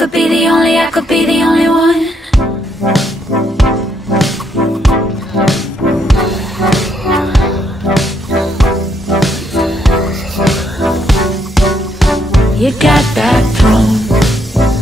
could be the only, I could be the only one. You got that throne,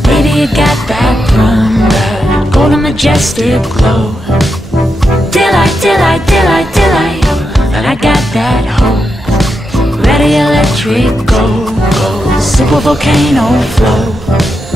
baby, you got that throne, that golden majestic glow. Delight, delight, delight, delight, and I got that hope. Ready, electric, go, go, super volcano flow.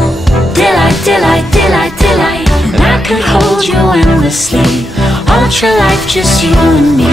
Delight, delight, delight, and I could hold you endlessly. Ultra life, just you and me.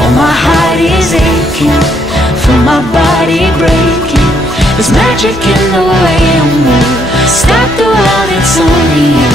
Oh, my heart is aching, feel my body breaking. There's magic in the way you move. Stop the world, it's only you.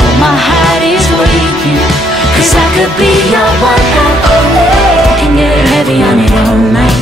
Oh, my heart is waking. Cause I could be your one and only. Can get heavy on it all night,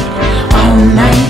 all night,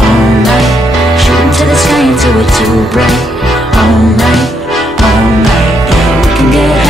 all night. Shooting to the sky until we're too bright.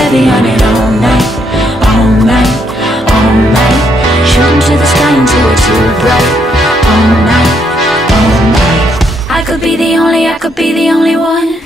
On it all night, all night, all night. Shooting to the sky until we're too bright. All night, all night. I could be the only, I could be the only one.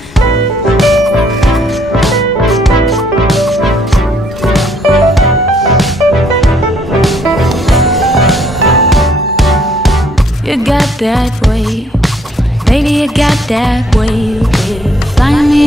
You got that way, baby, you got that way, flying me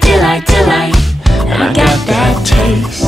Delight, delight, delight, and I got that taste.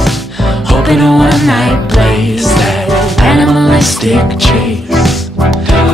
Hoping a one night blaze, that animalistic chase.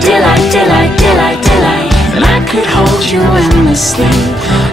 Delight, delight, delight, delight, and I could hold you endlessly.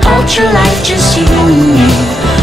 Ultra life, just you and me.